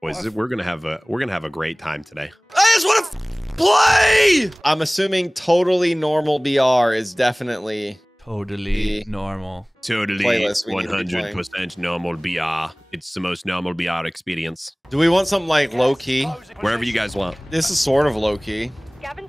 Boys, we're gonna have a we're gonna have a great time today. I just want to play. I'm assuming totally normal BR is definitely Totally normal. Totally, Playlist we one need to hundred percent normal BR. It's the most normal BR experience. Do we want something like low key? Wherever you guys want. This is sort of low key.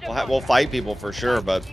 We'll, ha- we'll fight people for sure, but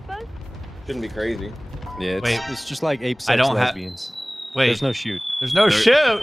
shouldn't be crazy. Yeah, it's, Wait. it's just like ape I don't ha- lesbians. Wait, There's no shoot. there's no There- shoot.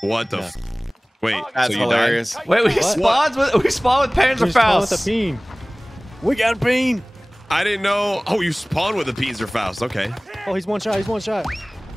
What the? Yeah. F- Wait, oh, That's so you hilarious. Wait, we What? spawned with we spawned with Just spawn with a peen. We got a peen. died? I didn't know. Oh, you spawn with a Panzer Faust. Okay. Oh, he's one shot. He's one shot.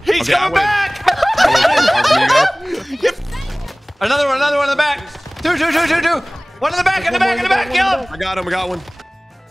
He's Okay, I coming win. back. another one, another one in the back. Two, two, two, two, two. One in the back, in the back, in the back. Kill him. I got him. I got one.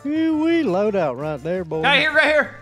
Ooh, we loadout right there, boy. Right here, right here.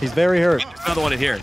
He's very hurt. There's another one in here.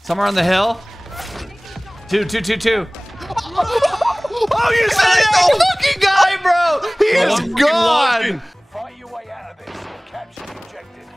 Somewhere on the hill. Two, two, two, two. Oh, you saw that fucking guy, bro! He Bro, is I'm gone. Fight your way out of this. Capture the objective.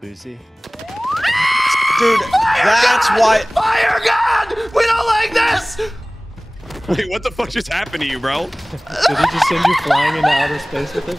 Boozy. Dude, that's why. Fire gun! We don't like this! Wait, what the fuck just happened to you, bro? Did he just send you flying into outer space with it?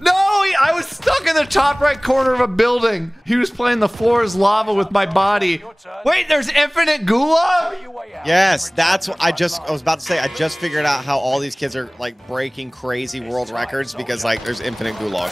No, he, I was stuck in the top right corner of a building. He was playing the floor is lava with my body. Wait, there's infinite gulag? Your way out. Yes, that's what I just I was about to say. I just figured out how all these kids are like breaking crazy world records because like there's infinite gulag.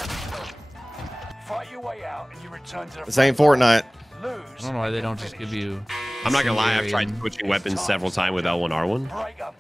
Fight your way out and you return to the This ain't Fortnite. I don't know why they don't just give you. I'm not gonna lie. I've tried Siberian- switching weapons several times with L1 R1. Break 'em.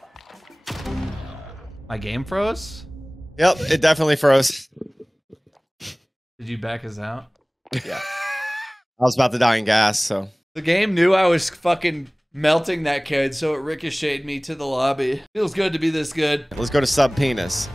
My game froze? Yep, it definitely froze. Did you back us out? Yeah. I was about to die in gas, so The game knew I was fucking melting that kid, so it ricocheted me to the lobby. Feels good to be this good. let's go to sub penis.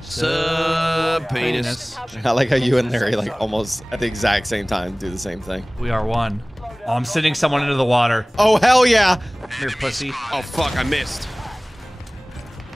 Sub penis. I like how you and Larry like almost at the exact same time do the same thing. We are one. Oh, I'm sending someone into the water. Oh hell yeah! Here, pussy. Oh fuck! I missed.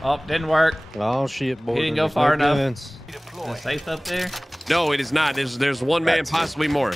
Oh, didn't work. Oh shit, boy. He didn't go far no enough. guns. Is it safe up there? No, it is not. There's there's one man, That's it. possibly more.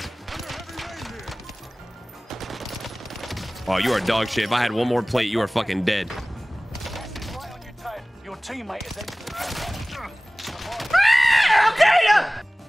Oh, you are dog shit. If I had one more plate, you are fucking dead. Right on your tail. Your teammate is entered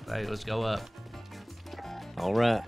the Hey, let's go up. All right.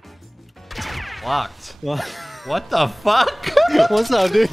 Locked. What- What the fuck? What's up, dude?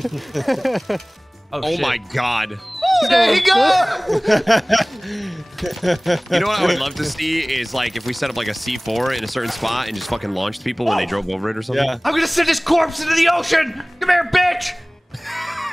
Oh, Oh shit. my god. There you go! You know what I would love to see is like if we set up like a C4 in a certain spot and just fucking launched people when they oh. drove over it or something. Yeah, I'm gonna send this corpse into the ocean! Come here, bitch!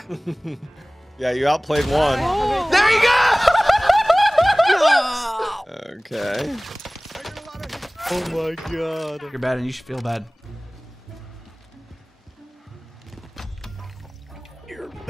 yeah, you outplayed one. Oh. There you go! Okay. oh my god. You're bad and you should feel bad.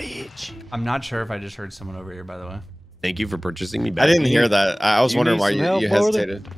Bitch. I'm not sure if I just heard someone over here, by the way. Thank you for purchasing me back. I didn't hear that. I I was You wondering why you, you hesitated.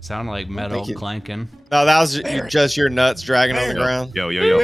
Sound like metal Thank clanking. No, that was ju- just your nuts dragging on the ground. Yo, yo, yo.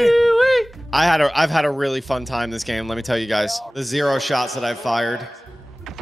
I had a I've had a really fun time this game. Let me tell you guys, the zero shots that I've fired.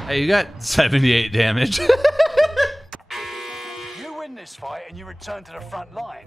Hey, you got 78 damage. You win this fight and you return to the front line.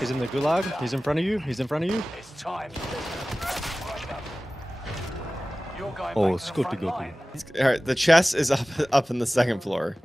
He's in the gulag. He's in front of you. He's in front of you. It's time. Break 'em. You're going Oh, back to the Scotty front All right, the chest is up up in the second floor.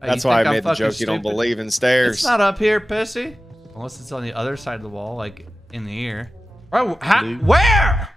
That's why I I'm made the fucking joke. You don't believe in stairs. It's not up here, pussy. Unless it's on the other side of the wall, like in the ear. Right, ha- where?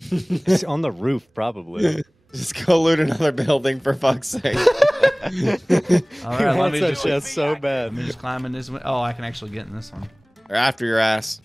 it's on the roof, probably. Just go loot another building for fuck's sake. All he right, let wants me that just, chest so let bad. me just climb in this one. Oh, I can actually get in this one. They're after your ass.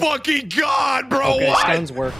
Fucking god, bro! Okay, what? stuns work.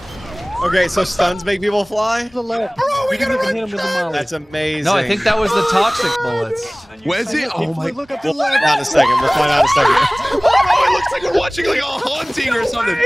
Okay, so stuns make people fly. The left. Bro, we You gotta run. hit him with the molly. That's amazing. No, I think that was the oh, toxic bullets. Was it? Oh my Look up to We'll find out in a second. We'll find out in a second. oh, Bro, it looks like we're watching like a haunting or something.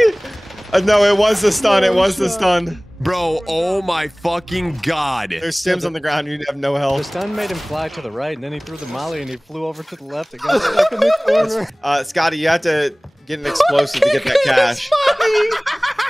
Uh, no, it was the stun. It was the stun. Bro, oh my fucking god. There's stims on the ground. You have no health. The stun made him fly to the right, and then he threw the molly, and he flew over to the left and got stuck in the corner. Uh, Scotty, you have to get an explosive to get that cash.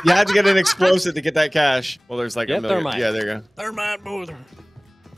you had to get an explosive to get that cash. Well, there's like Yeah, a million. thermite. Yeah, there you go. Thermite boozer.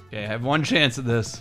Okay, I have one chance at this.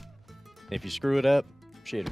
If you screw it up, shit.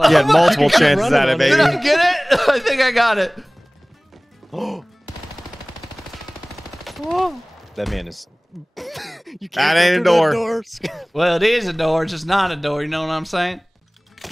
You had multiple chances at it, on Did baby. I get it? I think I got it. oh That man is. you can't That ain't a through door. Well, it is a door. It's just not a door. You know what I'm saying?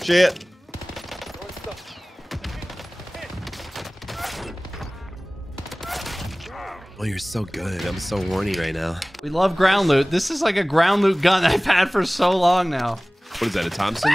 Shit. Oh, you're so good. I'm so horny right now. We love ground loot. This is like a ground loot gun I've had for so long now. What is that, a Thompson?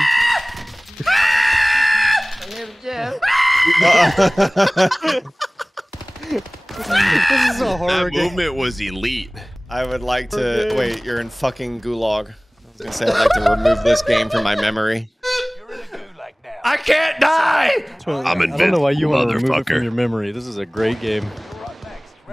This is a horror That game. movement was elite. I would like to. Wait, you're in fucking gulag. I was gonna say I'd like to remove this game from my memory. You're in a gulag now. I can't die! I'm I don't know why you want to remove it motherfucker. from your memory. This is a great game.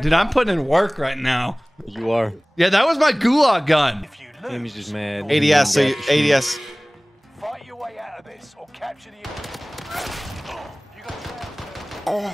Dude, I'm putting in work right now. You are. Yeah, that was my gulag gun. If you lose, Amy's just mad. ADS. So you, ADS. Fight your way out of this or capture the enemy.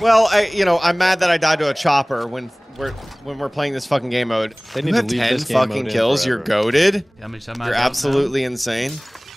Well, I, you know, I'm mad that I died to a chopper when we're when we're playing this fucking game mode. They You need to have leave ten this game fucking mode in kills. You're forever. goaded. How many times I You're got now? absolutely insane.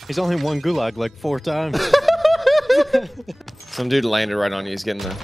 He's only won gulag like four times. Some dude landed right on you. He's getting the.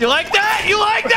You like that? You like that?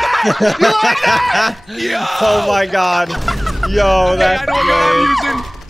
You like that? Oh my god. Yo, that's I know what I'm using.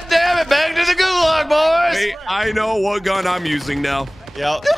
God damn it, back to the gulag, boys! Hey, I know what gun I'm using now. Yep.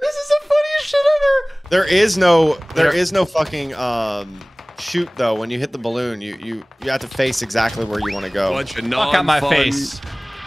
This is the funniest shit ever. There is no there is no fucking um shoot though. When you hit the balloon, you you you have to face exactly where you want to go. Bunch of Fuck non out my face.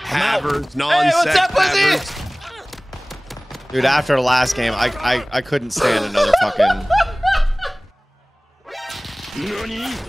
Havers, non Hey, what's up, pussy? Dude, after the last game, I I, I couldn't stand another fucking.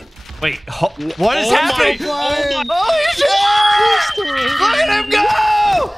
Wait, ho- what is Oh my- happening? oh my- Holy shit! Look at him go!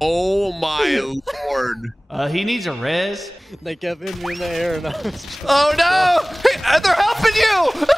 Oh my lord. Uh, he needs a res. they kept hitting me in the air, and I was just. Oh no! Hey, uh, they're helping you!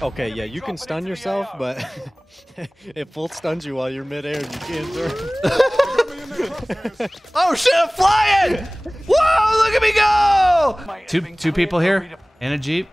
Okay, yeah, you can stun yourself, but it full stuns you while you're midair and you can't turn. Oh shit, I'm flying! Whoa, look at me go! Two two people here in a jeep.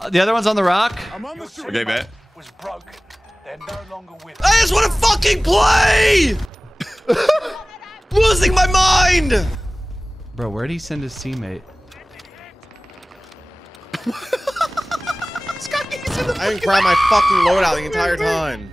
Uh, the other one's on the rock. Okay, bet. Was broken. They're no longer with I just want to fucking play. Losing my mind. Bro, where'd he send his teammate? I didn't cry my fucking loadout the entire time.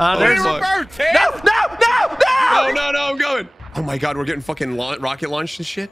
Uh, there's fuck. no, no, no, no! Oh no, no, I'm going. Oh my god, we're getting fucking la- rocket launched and shit.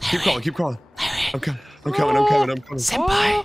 Keep crawling, keep crawling. I'm coming, I'm coming, I'm coming, I'm coming. Senpai,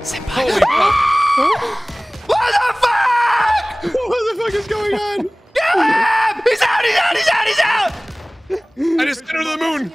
senpai. Holy fuck. What the fuck? What the fuck is going on? Kill him! He's out! He's out! He's out! He's out! I just sent her to the moon.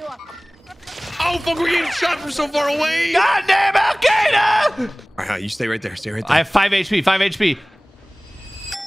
Oh fuck, we're getting shot from so far away. God damn Al Qaeda! All right, you stay right there, stay right there. I have five HP. Five HP.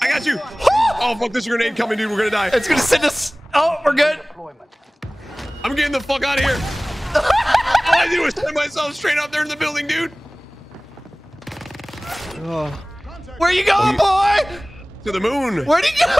I got you. Oh fuck, there's a grenade coming, dude. We're gonna die. It's gonna send us. Oh, we're good. deployment. I'm getting the fuck out of here. All I did was send myself straight up there in the building, dude. Where you going, oh, boy? To the moon. Where'd he go?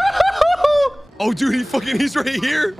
Oh, dude, he fucking, he's right here.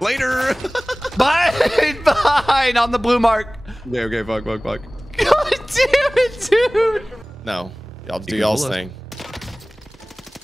Later. Behind, behind on the blue mark. okay, okay, fuck, fuck, fuck. God damn it, dude. No, y'all do y'all's thing.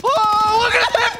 Oh, look at him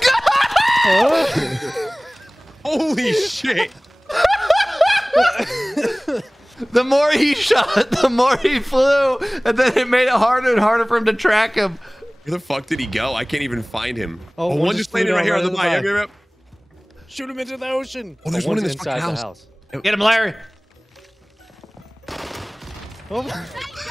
go! Holy shit. The more he shot, the more he flew, and then it made it harder and harder for him to track him. Where the fuck did he go? I can't even find him. Oh, Oh, one one just just landed right here on down the right buy. in the Yep, yep, Shoot him into the ocean. Oh, there's The one in one's this fucking house. the house. Get him, Larry. Oh.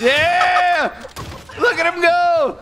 Yeah! Look at him go!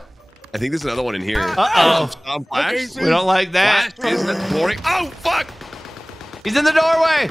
I think there's another one in here. Uh-oh. Um, flash. We don't like that. Flash is that's boring. Oh, fuck. He's in the doorway.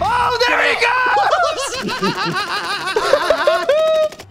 Oh, there he goes!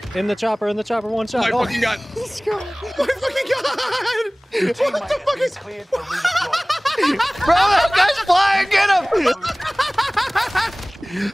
In the chopper, in the chopper, one shot. My Oh. fucking god. Let's go. My fucking god. Teammate has been cleared for redeployment. Bro, that guy's flying. Get him!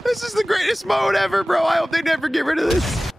This is the greatest mode ever, bro. I hope they never get rid of this.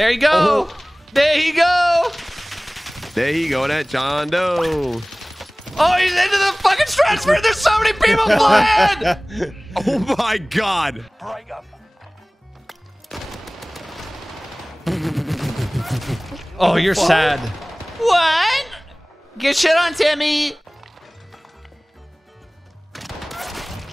There you go. Oh. There you go. There you go, that John Doe. Oh, he's into the fucking stratosphere. There's so many people flying. Oh my god. Break up. Oh, you're sad. What? Get shit on, Timmy.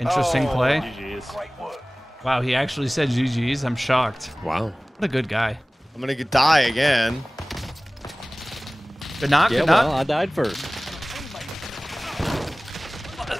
Interesting oh, play. GG's. Wow, he actually said GG's. I'm shocked. Wow. What a good guy. I'm gonna get- die again. Good knock, Yeah, good well. I died first.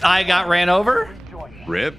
I got ran over. Rip.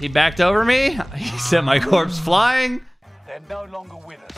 He backed over me. He sent my corpse flying. They're no longer with us.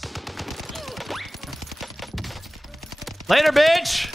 Later, bitch.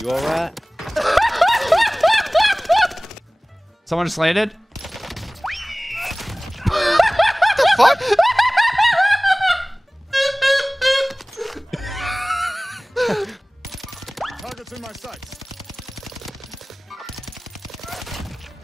You alright? Someone just landed. Fuck.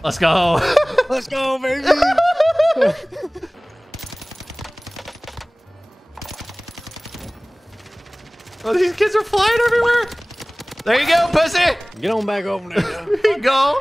Let's go. Let's go, baby. oh, these kids are flying everywhere. There you go, pussy. Get on back over there. There you go.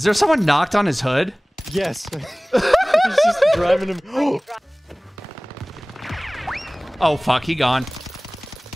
Is there someone knocked on his hood? yes. He's just driving him. Oh fuck, he gone.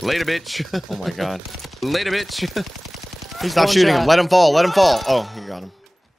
Later, bitch. Oh my god. Later, bitch. He's Stop shooting shot. him. Let him fall. Let him fall. Oh, you got him.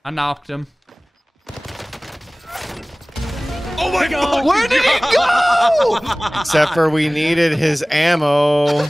I knocked him. Oh my god. Where did he go? Except for we needed his ammo.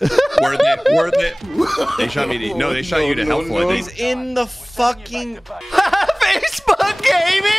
Worth it. Worth it. They shot me. To, no, they shot you to health flood. He's in the fucking. Facebook gaming.